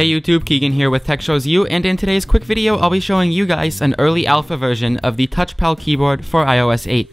Hey YouTube, Keegan here with Tech Shows You, and in today's quick video, I'll be showing you guys an early alpha version of the TouchPal keyboard for iOS 8.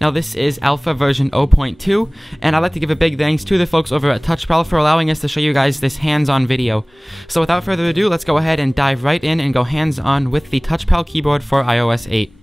Now this is alpha version 0.2, and I'd like to give a big thanks to the folks over at TouchPal for allowing us to show you guys this hands-on video. So without further ado, let's go ahead and dive right in and go hands-on with the TouchPal keyboard for iOS 8.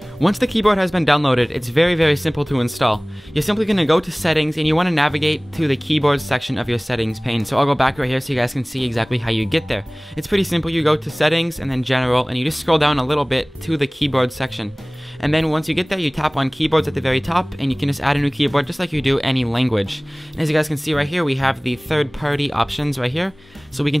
Once the keyboard has been downloaded, it's very very simple to install. You're simply going to go to settings and you want to navigate to the keyboard section of your settings pane. So I'll go back right here so you guys can see exactly how you get there. It's pretty simple, you go to settings and then general and you just scroll down a little bit to the keyboard section. And then once you get there, you tap on keyboards at the very top and you can just add a new keyboard just like you do any language. And as you guys can see right here, we have the third party options right here. So we can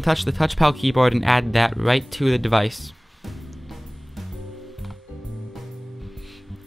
touch the TouchPal keyboard and add that right to the device.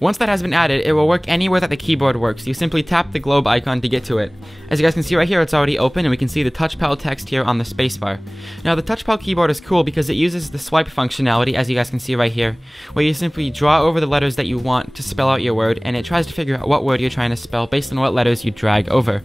Once that has been added, it will work anywhere that the keyboard works. You simply tap the globe icon to get to it. As you guys can see right here, it's already open and we can see the TouchPal text here on the spacebar. Now the TouchPal keyboard is cool because it uses the swipe functionality, as you guys can see right here, where you simply draw over the letters that you want to spell out your word and it tries to figure out what word you're trying to spell based on what letters you drag over.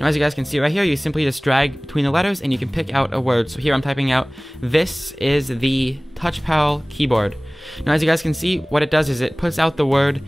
Now as you guys can see right here, you simply just drag between the letters and you can pick out a word. So here I'm typing out, this is the TouchPal keyboard. Now as you guys can see, what it does is it puts out the word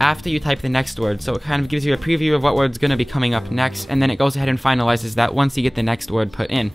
after you type the next word. So it kind of gives you a preview of what word's going to be coming up next, and then it goes ahead and finalizes that once you get the next word put in.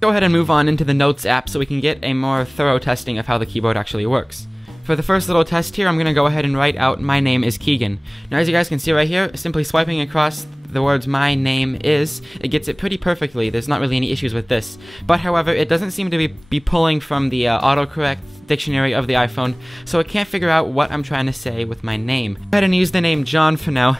Go ahead and move on into the Notes app so we can get a more thorough testing of how the keyboard actually works. For the first little test here, I'm going to go ahead and write out my name is Keegan. Now as you guys can see right here, simply swiping across the words my name is, it gets it pretty perfectly. There's not really any issues with this. But however, it doesn't seem to be, be pulling from the uh, autocorrect dictionary of the iPhone, so it can't figure out what I'm trying to say with my name. Go ahead and use the name John for now,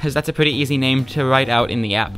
as that's a pretty easy name to write out in the app.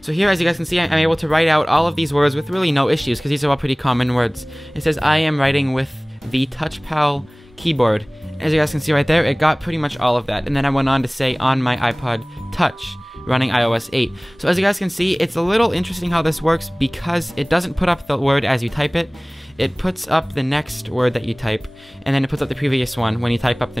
So here, as you guys can see, I'm able to write out all of these words with really no issues, because these are all pretty common words. It says, I am writing with the touch TouchPal keyboard. As you guys can see right there, it got pretty much all of that. And then I went on to say, on my iPod Touch running iOS 8. So as you guys can see, it's a little interesting how this works because it doesn't put up the word as you type it it puts up the next word that you type, and then it puts up the previous one when you type up the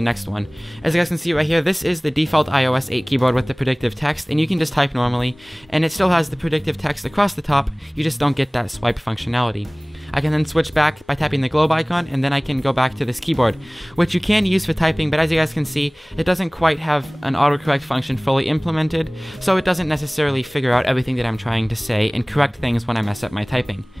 next one. As you guys can see right here, this is the default iOS 8 keyboard with the predictive text, and you can just type normally, and it still has the predictive text across the top, you just don't get that swipe functionality. I can then switch back by tapping the globe icon, and then I can go back to this keyboard, which you can use for typing, but as you guys can see, it doesn't quite have an autocorrect function fully implemented, so it doesn't necessarily figure out everything that I'm trying to say and correct things when I mess up my typing.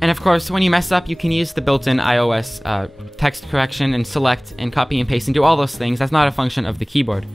And of course, when you mess up, you can use the built-in iOS uh, text correction and select and copy and paste and do all those things. That's not a function of the keyboard.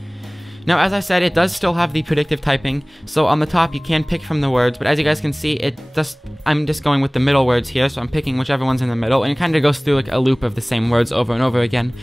Now, as I said, it does still have the predictive typing, so on the top you can pick from the words, but as you guys can see, it just I'm just going with the middle words here, so I'm picking whichever one's in the middle, and it kind of goes through like a loop of the same words over and over again.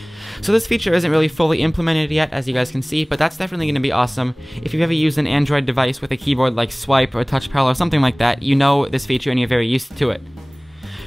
So this feature isn't really fully implemented yet, as you guys can see, but that's definitely going to be awesome. If you've ever used an Android device with a keyboard like Swype or Touch TouchPal or something like that, you know this feature and you're very used to it.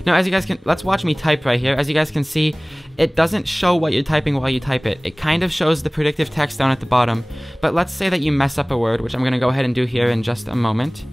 Now, as you guys can, let's watch me type right here. As you guys can see, it doesn't show what you're typing while you type it. It kind of shows the predictive text down at the bottom. But let's say that you mess up a word, which I'm going to go ahead and do here in just a moment.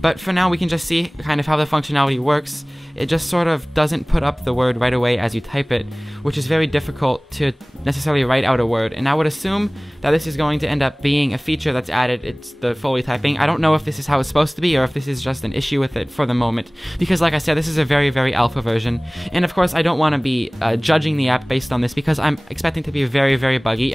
But for now, we can just see kind of how the functionality works. It just sort of doesn't put up the word right away as you type it, which is very difficult to necessarily write out a word. And I would assume that this is going to end up being a feature that's added. It's the Foley typing. I don't know if this is how it's supposed to be or if this is just an issue with it for the moment. Because like I said, this is a very, very alpha version. And of course, I don't want to be uh, judging the app based on this because I'm expecting to be very, very buggy.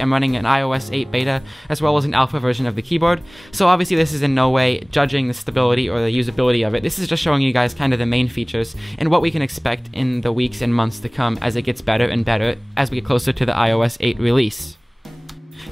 I'm running an iOS 8 beta as well as an alpha version of the keyboard. So obviously this is in no way judging the stability or the usability of it. This is just showing you guys kind of the main features and what we can expect in the weeks and months to come as it gets better and better as we get closer to the iOS 8 release.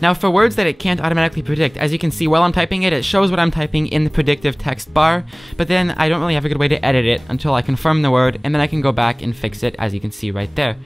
Now for words that it can't automatically predict, as you can see while I'm typing it, it shows what I'm typing in the predictive text bar, but then I don't really have a good way to edit it until I confirm the word, and then I can go back and fix it as you can see right there.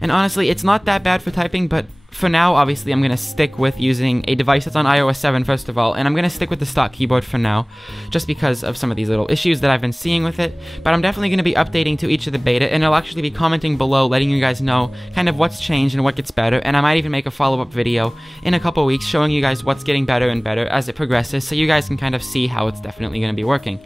And honestly, it's not that bad for typing, but for now, obviously, I'm going to stick with using a device that's on iOS 7, first of all, and I'm going to stick with the stock keyboard for now, just because of some of these little issues that I've been seeing with it, but I'm definitely going to be updating to each of the beta, and I'll actually be commenting below, letting you guys know kind of what's changed and what gets better, and I might even make a follow-up video in a couple weeks showing you guys what's getting better and better as it progresses, so you guys can kind of see how it's definitely going to be working.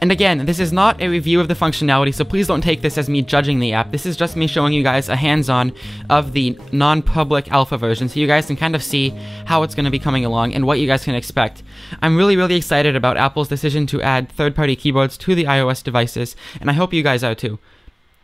And again, this is not a review of the functionality, so please don't take this as me judging the app. This is just me showing you guys a hands-on of the non-public alpha version, so you guys can kind of see how it's going to be coming along and what you guys can expect. I'm really, really excited about Apple's decision to add third-party keyboards to the iOS devices, and I hope you guys are too.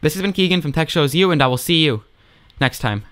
This has been Keegan from Tech Shows You, and I will see you next time.